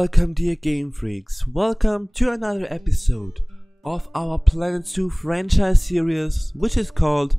Welcome, dear game freaks. Welcome to another episode of our Planet Zoo franchise series, which is called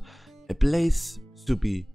A Place to Be.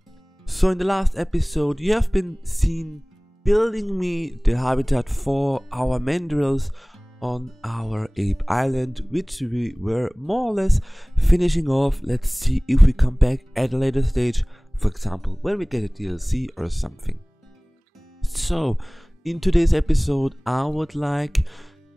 So, in the last episode, you have been seen building me the habitat for our mandrills on our ape island, which we were more or less finishing off. Let's see if we come back at a later stage, for example, when we get a DLC or something. So, in today's episode, I would like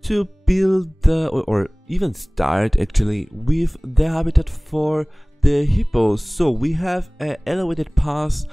to build the, or, or, even start actually with the habitat for the hippos. So we have an elevated path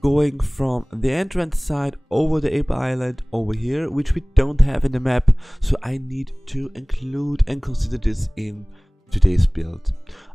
going from the entrance side over the ape island over here, which we don't have in the map. So I need to include and consider this in today's build.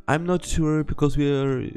I'm not sure because we are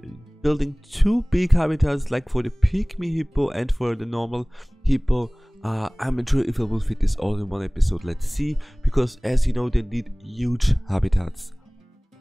building two big habitats like for the pygmy hippo and for the normal hippo uh, I'm not sure if I will fit this all in one episode. Let's see, because as you know, they need huge habitats.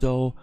So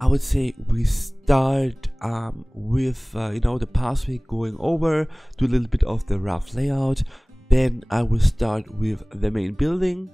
I would say we start um, with uh, you know the pathway going over, do a little bit of the rough layout. Then I will start with the main building,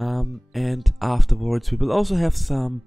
um, and afterwards we will also have some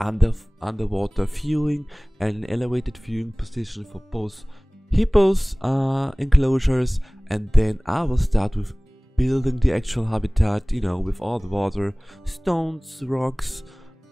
under underwater viewing and an elevated viewing position for both hippos uh, enclosures and then I will start with building the actual habitat, you know, with all the water, stones, rocks,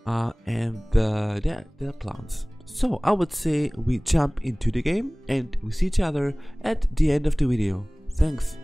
uh, and the, the, the plants. So I would say we jump into the game and we see each other at the end of the video. Thanks.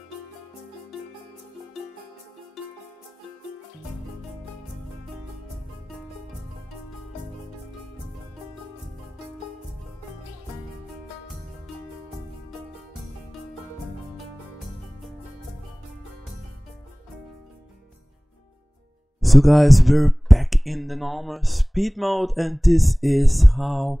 So guys, we're back in the normal speed mode and this is how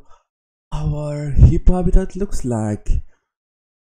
our hippo habitat looks like.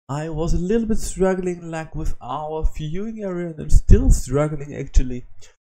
I was a little bit struggling like with our viewing area and I'm still struggling actually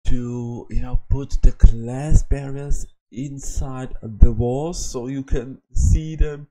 to you know put the glass barriers inside the walls so you can see them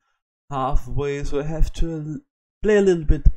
halfway so I have to play a little bit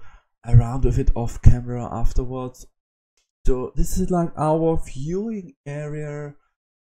around with it off camera afterwards so this is like our viewing area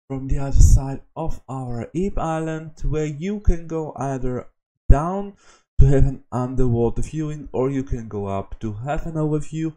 from the other side of our ape island where you can go either down to have an underwater viewing or you can go up to have an overview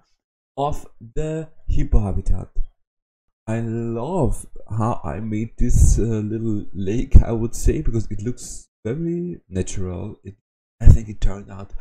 of the hippo habitat. I love how I made this uh, little lake I would say because it looks very natural. It, I think it turned out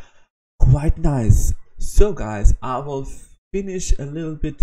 quite nice. So guys I will finish a little bit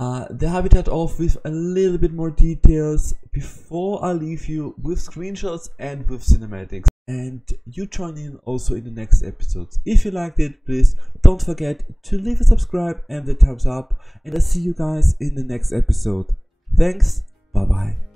uh, the habitat off with a little bit more details before I leave you with screenshots and with cinematics and you join in also in the next episodes. If you liked it, please don't forget to leave a subscribe and the thumbs up and I'll see you guys in the next episode. Thanks, bye bye.